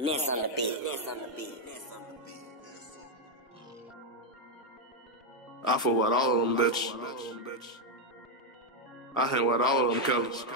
Ness on the beat. Ness on the beat. I fuck with all of them bitches. I hang with all of them killers.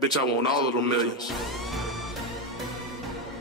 Bitch, I want all of them millions.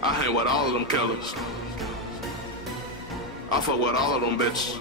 I hang with all of them killers. I fuck with all of them bitches.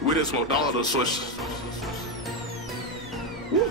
We done smoked all of the switches. Woo.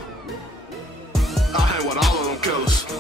I hang with all of them killers.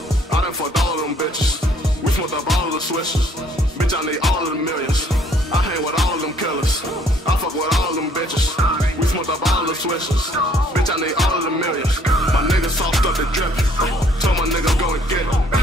Smoked up all of the switches. Bitch, I need all of the millions. I hang with all of them killers. I fuck with all of them bitches. We smoked up all of the switches. Bitch, I need all of the millions. My niggas sauced up and drippin'. Told my niggas go and get it.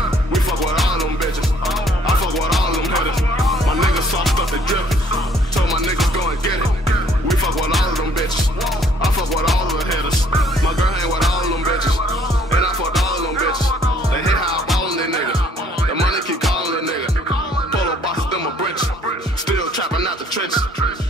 Trenches.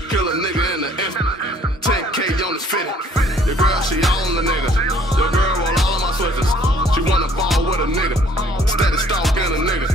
Kill a nigga in the infant. 10K on his fitted. Your girl, she all on the nigga. Your girl roll all of my switches. She wanna ball with a nigga. Steady stalking a nigga.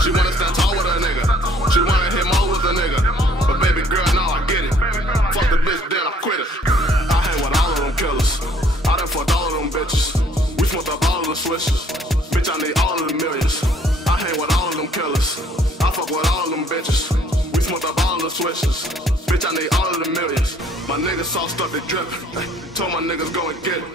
She wanna stand tall with a nigga. She wanna hit more with a nigga. But baby girl, now I get it. Fuck the bitch, then I quit it. I hang with all of them killers. I done fucked all of them bitches. We smoked up all of the switches. Bitch, I need all of the millions. I hang with all of them killers. I fuck with all of them bitches. Smoked up all the switches. Bitch, I need all of the millions. My niggas sauced up, they drip. Ay, told my niggas go and get it.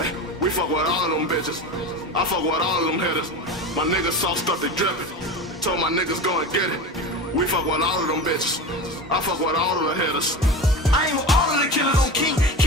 Ay, we fuck with all of them bitches. I fuck with all of them hitters. My niggas sauced up, they drip. Told my niggas go and get it. We fuck with all of them bitches. I fuck with all of the hitters. I ain't with all of the killers on King.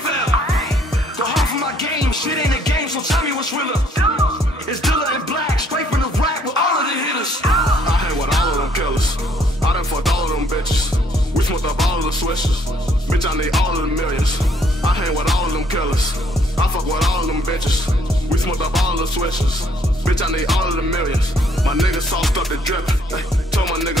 Bitch, I need all of the millions. I hang with all of them killers. I fuck with all of them bitches. We smoked up all of the switches. Bitch, I need all of the millions. My niggas sauced up the drip. Ay, told my niggas